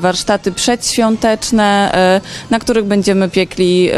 Warsztaty przedświąteczne, e, na których będziemy piekli e,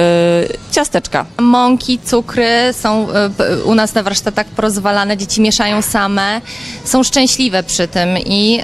ciasteczka. Mąki, cukry są e, u nas na warsztatach porozwalane, dzieci mieszają same, są szczęśliwe przy tym i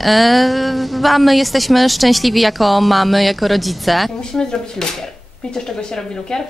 a my jesteśmy szczęśliwi jako mamy, jako rodzice. Musimy zrobić lukier. Wiecie, z czego się robi lukier?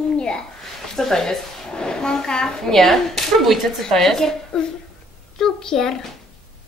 Nie. Co to jest? Mąka. Nie. Spróbujcie, co to jest. Cukier. Cukier.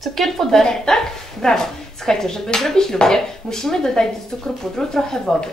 Cukier puder, tak? Brawo. Słuchajcie, żeby zrobić lukier, musimy dodać do cukru pudru trochę wody.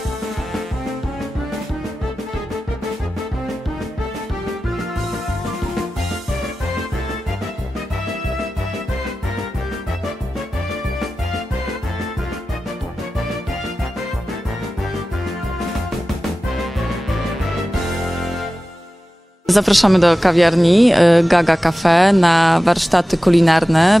Zapraszamy do kawiarni e, Gaga Cafe na warsztaty kulinarne.